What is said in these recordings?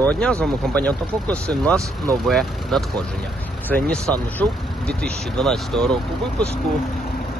доброго дня! З вами компанія Автофокус і у нас нове надходження. Це Nissan Juke 2012 року випуску.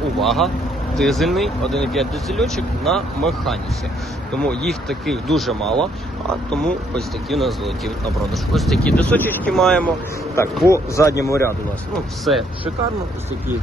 Увага! Дизельний 1,5 дизельочок на механіці. Тому їх таких дуже мало, а тому ось такі у нас залетіли на продаж. Ось такі дисочечки маємо. Так, по задньому ряду у нас ну, все шикарно. Ось такі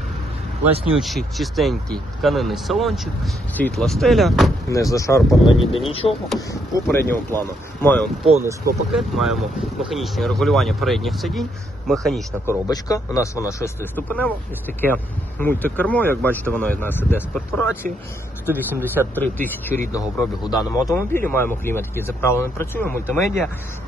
Ласнючий, чистенький тканинний салончик, світла стеля, не зашарпано ніде нічого. По передньому плану маємо повний склопакет, маємо механічне регулювання передніх сидінь, механічна коробочка. У нас вона 6 ступенева, ось таке мультикермо. Як бачите, воно у нас іде з перфорацією. 183 тисячі рідного пробігу в даному автомобілі. Маємо клімат, який заправлений працює, мультимедіа,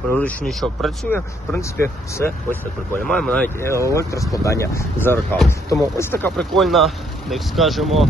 ручничок працює. В принципі, все ось так прикольно. Маємо навіть електроскладання зеркал. Тому ось така прикольна, як скажемо,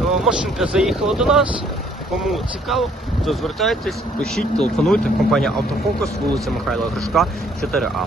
е, машинка заїхала до нас. Кому цікаво, то звертайтесь, пишіть, телефонуйте. Компанія Автофокус, вулиця Михайла Гришка, 4А.